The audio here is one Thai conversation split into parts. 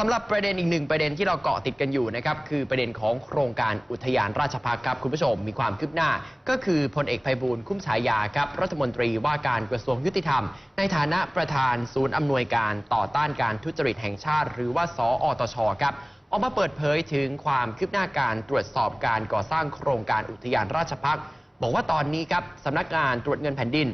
สำหรับประเด็นอีกหนึ่งประเด็นที่เราเกาะติดกันอยู่นะครับคือประเด็นของโครงการอุทยานราชพักครับคุณผู้ชมมีความคืบหน้า ก็คือพลเอกไพบูลย์คุ้มฉายาครับรัฐมนตรีว่าการกระทรวงยุติธรรม ในฐานะประธานศูนย์อำนวยการต่อต้านการทุจริตแห่งชาติ หรือว่าสออตชครับออกมาเปิดเผยถึงความคืบหน้าการตรวจสอบการก่อสร้างโครงการอุทยานราชพักบอกว่าตอนนี้ครับสำนักงานตรวจเงินแผ่นดิน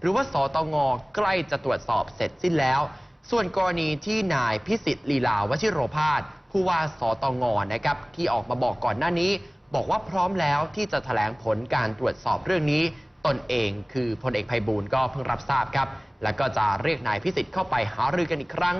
หรือว่าสตงใกล้จะตรวจสอบเสร็จสิ้นแล้ว ส่วนกรณีที่นายพิสิทธิ์ลีลาวชิโรพาสผู้ว่าสตงนะครับที่ออกมาบอกก่อนหน้านี้ บอกว่าพร้อมแล้วที่จะแถลงผลการตรวจสอบเรื่องนี้ ตนเองคือพลเอกไพบูลย์ก็เพิ่งรับทราบครับ แล้วก็จะเรียกนายพิสิทธิ์เข้าไปหารือกันอีกครั้ง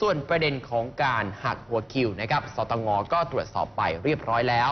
ส่วนประเด็นของการหักหัวคิวนะครับสตงก็ตรวจสอบไปเรียบร้อยแล้ว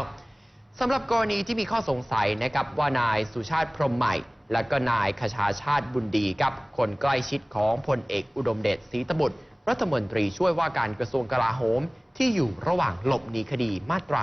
สำหรับกรณีที่มีข้อสงสัยนะครับว่านายสุชาติพรหมใหม่ และก็นายคชาชาติบุญดีครับคนใกล้ชิดของพลเอกอุดมเดชศรีตบุตร รัฐมนตรีช่วยว่าการกระทรวงกลาโหม ที่อยู่ระหว่างหลบหนีคดีมาตรา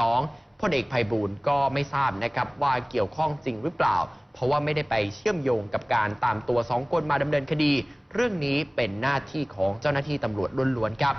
112พลเอกไพบูลก็ไม่ทราบนะครับว่าเกี่ยวข้องจริงหรือเปล่า เพราะว่าไม่ได้ไปเชื่อมโยงกับการตามตัวสองคนมาดำเนินคดี เรื่องนี้เป็นหน้าที่ของเจ้าหน้าที่ตำรวจล้วนๆครับ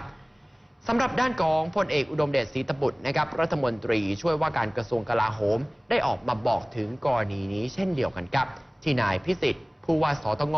สำหรับด้านของพลเอกอุดมเดชศรีตบุตรนะครับรัฐมนตรีช่วยว่าการกระทรวงกลาโหม ได้ออกมาบอกถึงกรณีนี้เช่นเดียวกันครับที่นายพิสิทธิ์ ผู้ว่าสตง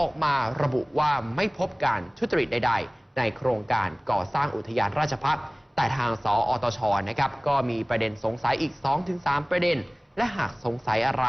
ออกมาระบุว่าไม่พบการทุจริตใด ๆ ในโครงการก่อสร้างอุทยานราชพักษ์แต่ทางสออตชนะครับก็มีประเด็นสงสัยอีก 2-3 ประเด็น และหากสงสัยอะไร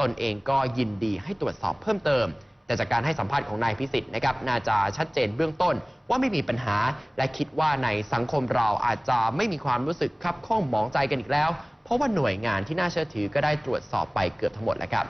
ตนเองก็ยินดีให้ตรวจสอบเพิ่มเติม แต่จากการให้สัมภาษณ์ของนายพิสิทธิ์นะครับน่าจะชัดเจนเบื้องต้นว่าไม่มีปัญหา และคิดว่าในสังคมเราอาจจะไม่มีความรู้สึกคับข้องหมองใจกันอีกแล้ว เพราะว่าหน่วยงานที่น่าเชื่อถือก็ได้ตรวจสอบไปเกือบทั้งหมดแล้วครับ